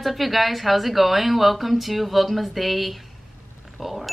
what's up you guys? How's it going? Welcome to Vlogmas Day 4.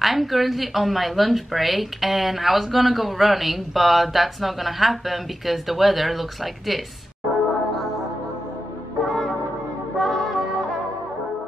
I'm currently on my lunch break and I was gonna go running but that's not gonna happen because the weather looks like this.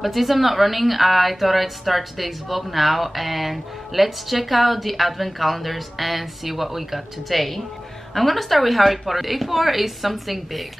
But since I'm not running, I thought I'd start today's vlog now and let's check out the advent calendars and see what we got today. I'm gonna start with Harry Potter. Day 4 is something big.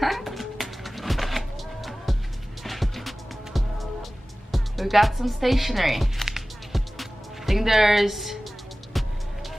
we got some stationery. I think there's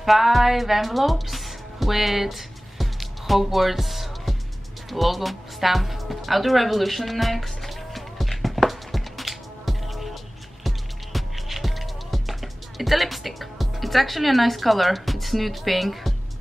five envelopes with Hogwarts logo stamp. I'll do Revolution next. It's a lipstick. It's actually a nice color. It's nude pink,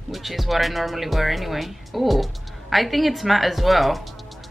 which is what I normally wear anyway. Oh, I think it's matte as well.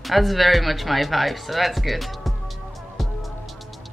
That's very much my vibe, so that's good.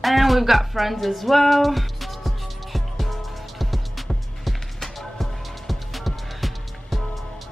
And we've got friends as well.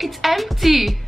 It's empty.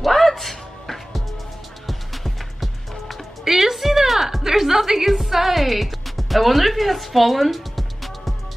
What? Did you see that? There's nothing inside. I wonder if it has fallen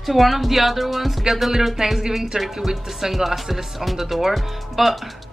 to one of the other ones. Get the little Thanksgiving turkey with the sunglasses on the door. But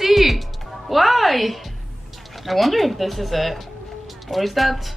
it's empty. Why? I wonder if this is it. Or is that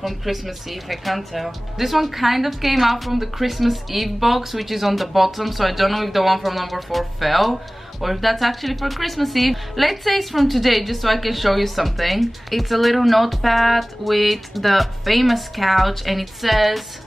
from Christmas Eve? I can't tell. This one kind of came out from the Christmas Eve box, which is on the bottom. So I don't know if the one from number four fell or if that's actually for Christmas Eve. Let's say it's from today, just so I can show you something. It's a little notepad with the famous couch and it says,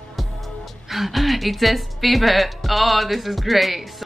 it says pivot. Oh, this is great. So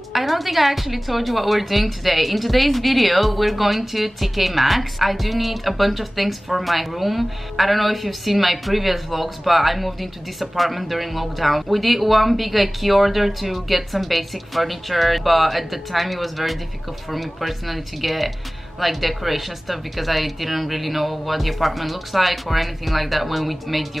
I don't think I actually told you what we're doing today. In today's video, we're going to TK Maxx. I do need a bunch of things for my room. I don't know if you've seen my previous vlogs, but I moved into this apartment during lockdown. We did one big IKEA order to get some basic furniture, but at the time it was very difficult for me personally to get like decoration stuff because I didn't really know what the apartment looks like or anything like that when we made the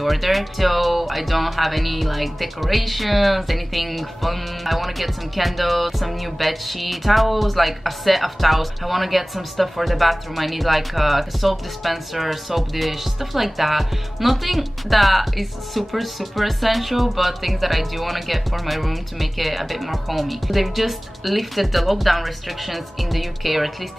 order. So I don't have any like decorations anything fun. I want to get some candles some new bed sheet towels like a set of towels. I want to get some stuff for the bathroom. I need like a, a soap dispenser soap dish stuff like that. Nothing that is super super essential but things that I do want to get for my room to make it a bit more homey. They've just lifted the lockdown restrictions in the UK or at least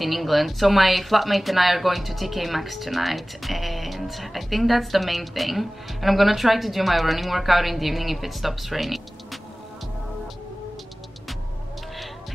in England. So my flatmate and I are going to TK Maxx tonight and I think that's the main thing. And I'm gonna try to do my running workout in the evening if it stops raining.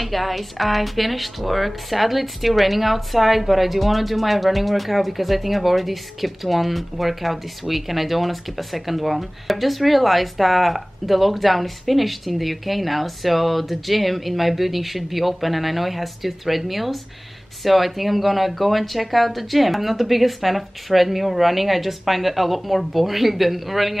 Hey guys, I finished work. Sadly, it's still raining outside, but I do want to do my running workout because I think I've already skipped one workout this week and I don't want to skip a second one. I've just realized that the lockdown is finished in the UK now, so the gym in my building should be open and I know it has two treadmills. So I think I'm gonna go and check out the gym. I'm not the biggest fan of treadmill running. I just find it a lot more boring than running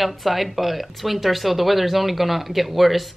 outside, but it's winter, so the weather is only gonna get worse.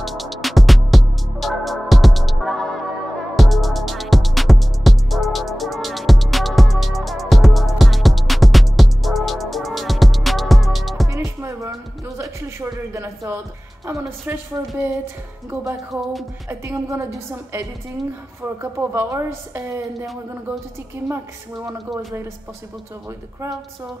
I'm gonna stretch for a bit, go back home. I think I'm gonna do some editing for a couple of hours and then we're gonna go to TK Maxx. We wanna go as late as possible to avoid the crowd, so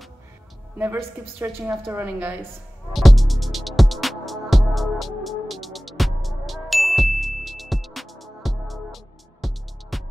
never skip stretching after running, guys.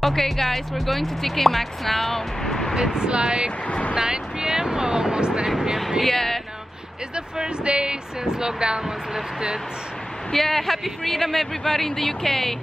Okay guys, we're going to TK Maxx now. It's like 9 p.m. or almost 9 p.m. Yeah. It's the first day since lockdown was lifted. Yeah, happy freedom everybody in the UK.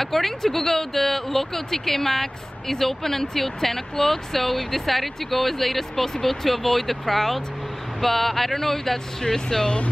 According to Google, the local TK Maxx is open until 10 o'clock, so we've decided to go as late as possible to avoid the crowd. But I don't know if that's true, so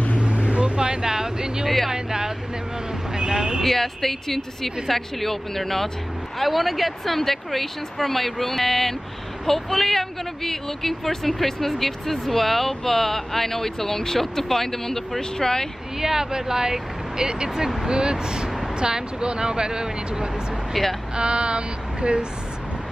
we'll find out, and you'll yeah. find out, and everyone will find out. Yeah, stay tuned to see if it's actually open or not. I want to get some decorations for my room and hopefully I'm gonna be looking for some Christmas gifts as well but I know it's a long shot to find them on the first try yeah but like it, it's a good time to go now. By the way, we need to go this way. Yeah. Um, because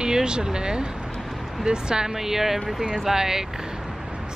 usually this time of year everything is like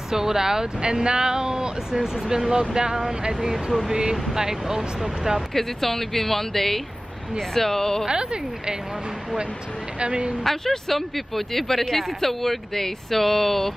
sold out and now since it's been locked down I think it will be like all stocked up Because it's only been one day. yeah So I don't think anyone went today I mean I'm sure some people did, but at least Yeah. it's a work day. So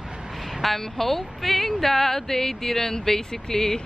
I'm hoping that they didn't basically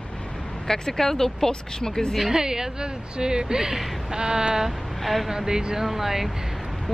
как се казва да опоскаш магазин. yes but true uh, I don't know they didn't like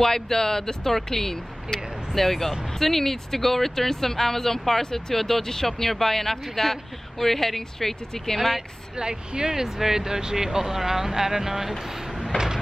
Wipe the, the store clean. yes There we go. Sunny needs to go return some Amazon parcel to a dodgy shop nearby and after that we're heading straight to TK I mean, Maxx. like here is very dodgy all around I don't know if it will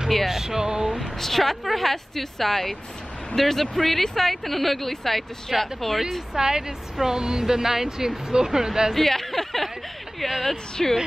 yeah. show Stratford has two sides. There's a pretty side and an ugly side to Yeah, the Stratford. pretty side is from the 19th floor. That's the Yeah, yeah, that's true.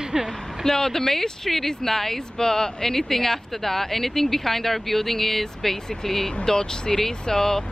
No, the main street is nice, but anything Yeah. after that, anything behind our building is basically Dodge City. So,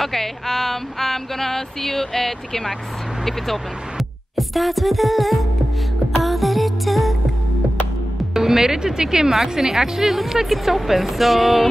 okay, um, I'm gonna see you at TK Maxx if it's open. It starts with a look, all that it took. We made it to TK Maxx and it actually looks like it's open. So,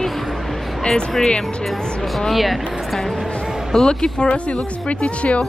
it's pretty empty as well. Yeah. Kind of. lucky for us, it looks pretty chill.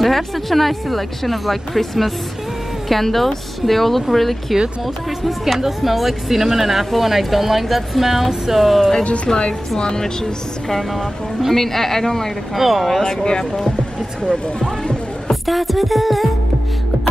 They have such a nice selection of like Christmas candles. They all look really cute. Most Christmas candles smell like cinnamon and apple and I don't like that smell, so... I just liked one which is caramel apple. I mean, I, I don't like the caramel. Oh, I that's like the apple. It's horrible. It starts with a look,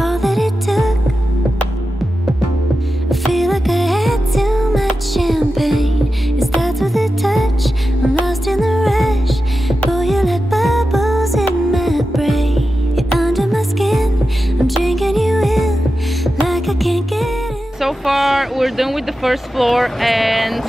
we're done with the first floor and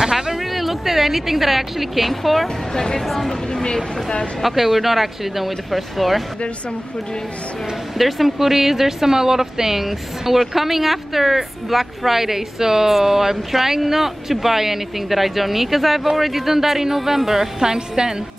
I haven't really looked at anything that I actually came for. Tak je tam dobrý mít for that. Okay, we're not actually done with the first floor. There's some hoodies. Uh, There's some goodies, there's some a lot of things. We're coming after Black Friday, so I'm trying not to buy anything that I don't need because I've already done that in November times 10.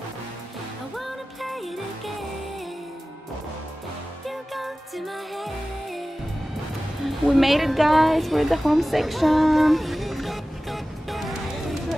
We made it guys, we're at the home section.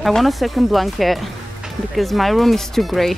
I want a second blanket because my room is too gray.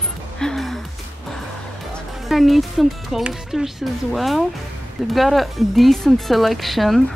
I need some coasters as well. They've got a decent selection.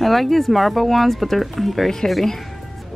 I like these marble ones, but they're very heavy.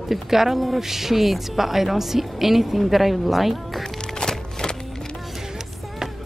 They've got a lot of sheets, but I don't see anything that I like.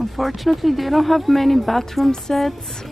Unfortunately, they don't have many bathroom sets.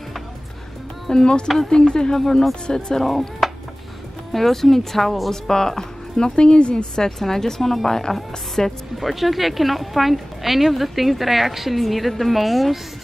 And most of the things they have are not sets at all. I also need towels, but nothing is in sets and I just want to buy a set. Unfortunately, I cannot find any of the things that I actually needed the most.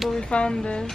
but we found this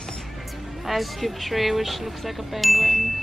ice cube tray which looks like a penguin.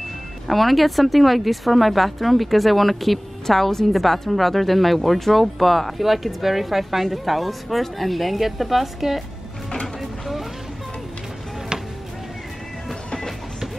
I want to get something like this for my bathroom because I want to keep towels in the bathroom rather than my wardrobe. But I feel like it's better if I find the towels first and then get the basket.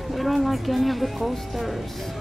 We don't like any of the coasters.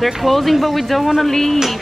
They're closing, but we don't want to leave.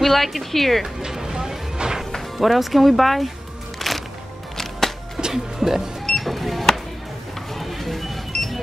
We like it here. What else can we buy?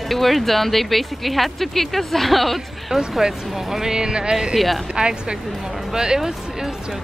There. We're done. They basically had to kick us out. It was quite small. I mean, I, Yeah. I expected more, but it was it was good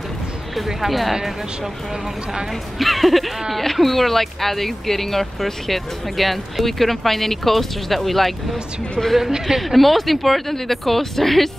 because we haven't Yeah. been in a show for a long time. yeah, um, we were like addicts getting our first hit again. We couldn't find any coasters that we liked. Most important. And most importantly, the coasters.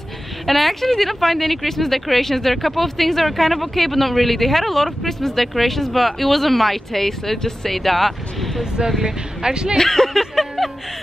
And I actually didn't find any Christmas decorations. There are a couple of things that are kind of okay, but not really. They had a lot of Christmas decorations, but it wasn't my taste. Let's just say that. it was ugly. Actually,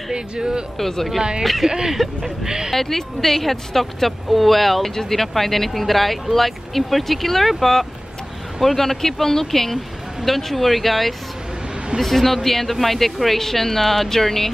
they do It was ugly. like At least they had stocked up well. I just didn't find anything that I liked in particular, but we're gonna keep on looking. Don't you worry, guys. This is not the end of my decoration uh, journey.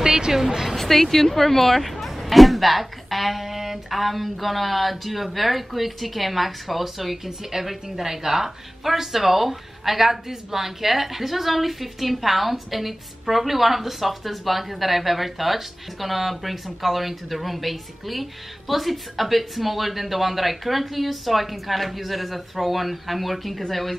stay tuned. Stay tuned for more. I am back and and I'm gonna do a very quick TK Maxx haul so you can see everything that I got. First of all, I got this blanket. This was only 15 pounds and it's probably one of the softest blankets that I've ever touched. It's gonna bring some color into the room basically. Plus it's a bit smaller than the one that I currently use so I can kind of use it as a throw when I'm working because I always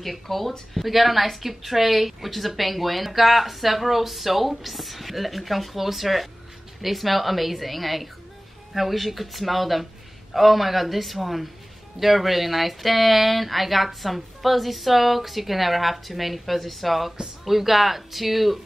get cold. We got an ice cube tray which is a penguin. I've got several soaps. Let me come closer. They smell amazing. I, I wish you could smell them. Oh my god, this one. They're really nice. Then i got some fuzzy socks. You can never have too many fuzzy socks. We've got two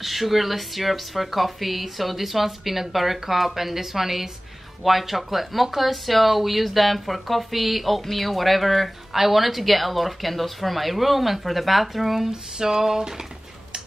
sugarless syrups for coffee. So this one's peanut butter cup and this one is white chocolate mocha. So we use them for coffee oatmeal whatever. I wanted to get a lot of candles for my room and for the bathroom. So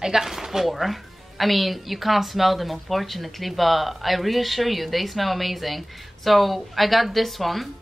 i got four I mean, you can't smell them unfortunately, but I reassure you, they smell amazing. So I got this one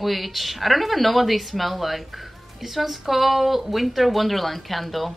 which I don't even know what they smell like. This one's called Winter Wonderland Candle.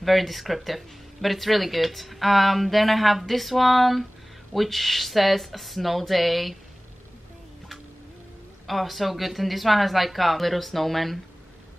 Very descriptive, but it's really good. Um, then I have this one, which says Snow Day. Oh, so good. And this one has like a little snowman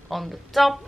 on the top.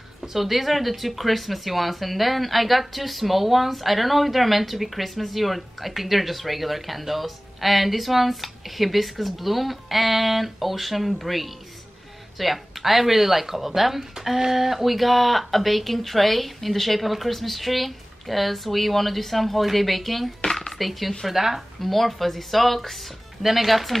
So these are the two Christmassy ones. And then I got two small ones. I don't know if they're meant to be Christmassy or I think they're just regular candles and this one's hibiscus bloom and ocean breeze so yeah i really like all of them uh, we got a baking tray in the shape of a christmas tree because we want to do some holiday baking stay tuned for that more fuzzy socks then i got some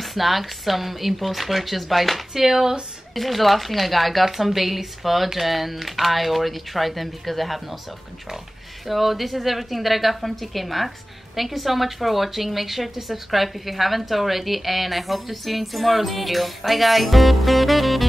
snacks some impulse purchase by the Teals. This is the last thing i got i got some bailey's fudge and i already tried them because i have no self-control so this is everything that I got from TK Maxx. Thank you so much for watching. Make sure to subscribe if you haven't already and I hope to see you in tomorrow's video. Bye guys!